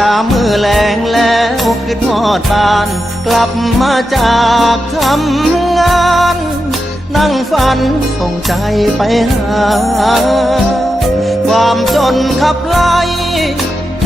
ามือแรงแล้วคิดหอดบาน กลับมาจากทำงาน นั่งฝันส่งใจไปหา ความจนขับไล่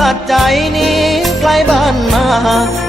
ตัดใจนี้ไกลบ้านมา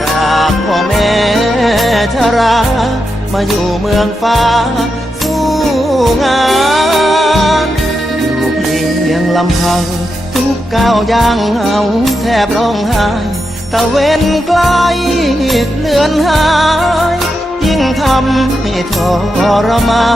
จากพ่อแม่ชรา มาอยู่เมืองฟ้า สู้งานอยู่เพียงลำพัง กก้าวย่างเหาแทบร้องไห้ตะเวนไกลเลือนหาย ยิ่งทำให้ทรมา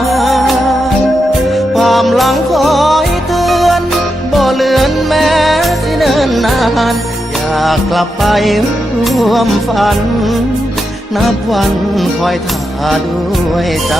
นความหลังคอยเตือนบ่เลือนแม้สิเนินนานอยากกลับไปร่วมฝัน นับวันคอยท่าด้วยใจ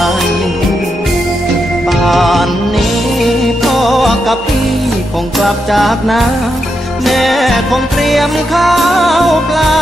งกลับจากนาแม่คงเตรียมข้าวปลา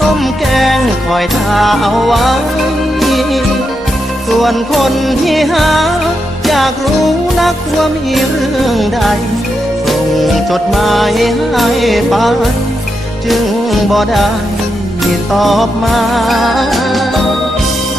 ต้มแกงคอยท่าเอาไว้ ส่วนคนที่หา อยากรู้นักว่ามีเรื่องใด ส่งจดหมายให้ไปจึงบ่ได้ตอบมา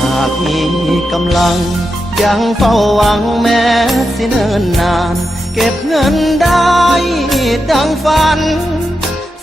หากมีกำลังยังเฝ้าหวังแม้สิเนิ่นนาน เก็บเงินได้ดังฝัน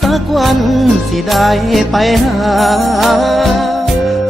สักวันสิได้ไปหา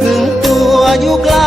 ถึงตัวอยู่ไกล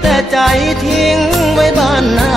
แต่ใจทิ้งไว้บ้านนา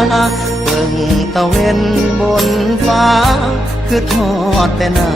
เบิ่งตะเวนบนฟ้า คือทอดแต่หน้า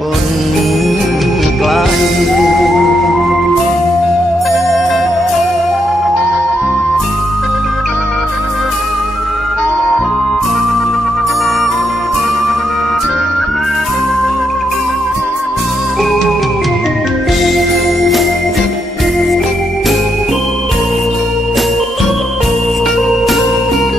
บน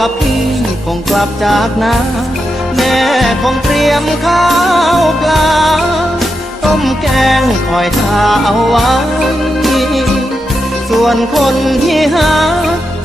กับพี่คงกลับจากนาแม่คงเตรียมข้าวปลา ต้มแกงคอยท่าเอาไว้ ส่วนคนที่หา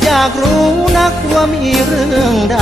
อยากรู้นักว่ามีเรื่องใด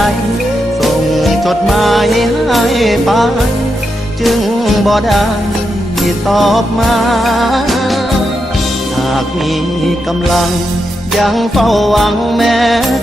ส่งจดหมายให้ไป จึงบ่ได้ตอบมา หากมีกำลัง ยังเฝ้าหวังแม้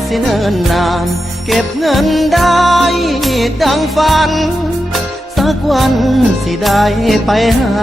สิเนินนาน เก็บเงินได้ดังฝัน สักวันสิได้ไปหา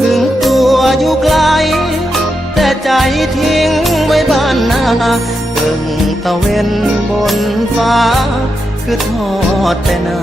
ถึงตัวอยู่ไกล ใจทิ้งไว้บ้านนาเบิ่งตะเวนบนฟ้า คือทอดแต่นา